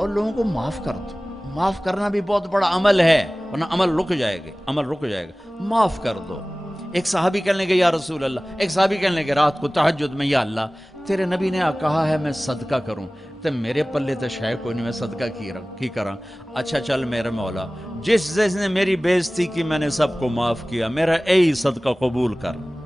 और लोगों को माफ़ कर दो। माफ़ करना भी बहुत बड़ा अमल है, वरना अमल रुक जाएगा, अमल रुक जाएगा। माफ़ कर दो। एक साहबी कहने लगे, या रसूल अल्लाह एक साहबी कहने लगे, रात को तहजद में, या अल्लाह, तेरे नबी ने कहा है मैं सदका करूँ। तो मेरे पल्ले तो शायद कोई नहीं, मैं सदका की की करा। अच्छा चल मेरे मौला, जिस जिसने मेरी बेजती की, मैंने सबको माफ़ किया, मेरा यही सदका कबूल कर।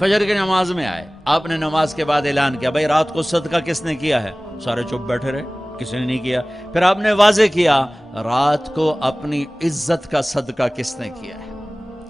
फजर की नमाज़ में आए। आपने नमाज़ के बाद ऐलान किया, भाई, रात को सदका किसने किया है? सारे चुप बैठे रहे। किसी ने नहीं किया। फिर आपने वाजे किया, रात को अपनी इज़्ज़त का सदका किसने किया है?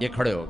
ये खड़े हो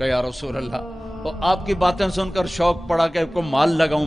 गए। रसूल अल्लाह तो आपकी बातें सुनकर शौक पड़ा कि को माल लगाऊँ।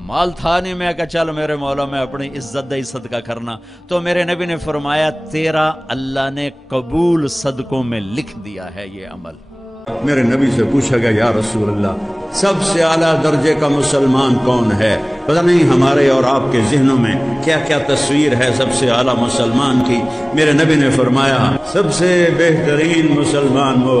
माल था नहीं। मैं क्या चल मेरे मौला, में अपनी इज़्ज़त दई सदका करना। तो मेरे नबी ने फरमाया, तेरा अल्लाह ने कबूल सदकों में लिख दिया है ये अमल। मेरे नबी से पूछा गया, या रसूल अल्लाह सबसे आला दर्जे का मुसलमान कौन है? पता नहीं हमारे और आपके जहनों में क्या क्या तस्वीर है सबसे आला मुसलमान की। मेरे नबी ने फरमाया, सबसे बेहतरीन मुसलमान वो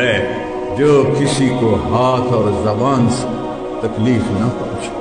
है जो किसी को हाथ और जबान से तकलीफ़ न पहुँचे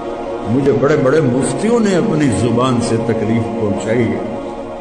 मुझे बड़े बड़े मुफ्तियों ने अपनी ज़ुबान से तकलीफ़ पहुंचाई है।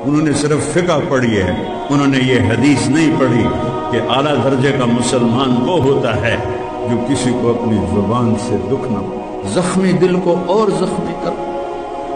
उन्होंने सिर्फ़ फिका पढ़ी है। उन्होंने ये हदीस नहीं पढ़ी कि आला दर्जे का मुसलमान वो होता है जो किसी को अपनी ज़ुबान से दुख न जख्मी दिल को और जख्मी कर,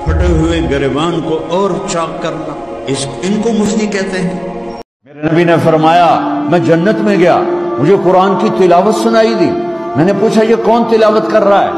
फटे हुए गरेबान को और चाक करना इस इनको मुफ्ती कहते हैं। मेरे नबी ने फरमाया, मैं जन्नत में गया, मुझे कुरान की तिलावत सुनाई दी। मैंने पूछा, ये कौन तिलावत कर रहा है?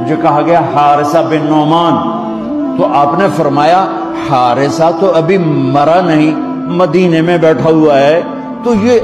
मुझे कहा गया, हारिसा बिन नोमान। तो आपने फरमाया हारिसा तो अभी मरा नहीं, मदीने में बैठा हुआ है। तो ये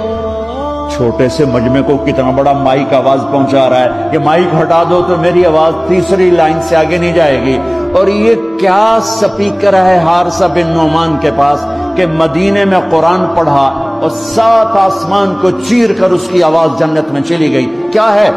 छोटे से मजमे को कितना बड़ा माइक आवाज़ पहुँचा रहा है। ये माइक हटा दो तो मेरी आवाज़ तीसरी लाइन से आगे नहीं जाएगी। और ये क्या स्पीकर है हारसा बिन नोमान के पास कि मदीने में कुरान पढ़ा और सात आसमान को चीर कर उसकी आवाज़ जन्नत में चली गई। क्या है?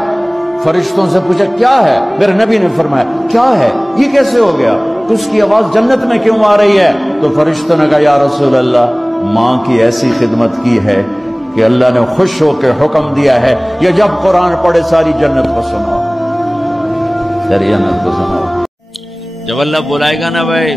फरिश्तों से पूछा, क्या है? मेरे नबी ने फरमाया, क्या है? ये कैसे हो गया? उसकी आवाज़ जन्नत में क्यों आ रही है? तो फरिश्तों ने कहा, या रसूल अल्लाह माँ की ऐसी खिदमत की है कि अल्लाह ने खुश होकर हुक्म दिया है ये जब कुरान पढ़े, सारी जन्नत को सुनाओ। सारी जन्नत को सुनाओ। जब अल्लाह बुलाएगा ना भाई,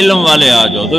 इल्म वाले आ जाओ तो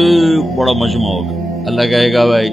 बड़ा मजमा होगा। अल्लाह कहेगा, भाई,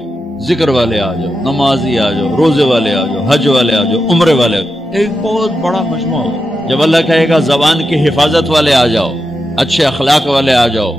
ज़िक्र वाले आ जाओ, नमाजी आ जाओ, रोज़े वाले आ जाओ, हज वाले आ जाओ, उम्र वाले एक बहुत बड़ा मजमा होगा। जब अल्लाह कहेगा, जबान की हिफाजत वाले आ जाओ अच्छे अखलाक वाले आ जाओ।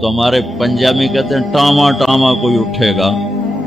तो हमारे पंजाबी कहते हैं टामा टामा कोई उठेगा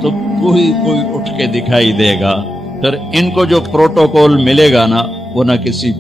तो कोई कोई उठ के दिखाई देगा। फिर इनको जो प्रोटोकॉल मिलेगा ना, वो ना किसी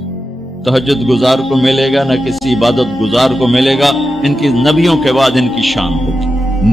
तहजद गुजार को मिलेगा, ना किसी इबादत गुजार को मिलेगा। इनकी नबियों के बाद इनकी शान होगी।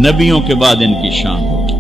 नबियों के बाद इनकी शान होगी।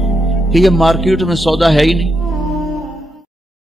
कि ये मार्केट में सौदा है ही नहीं।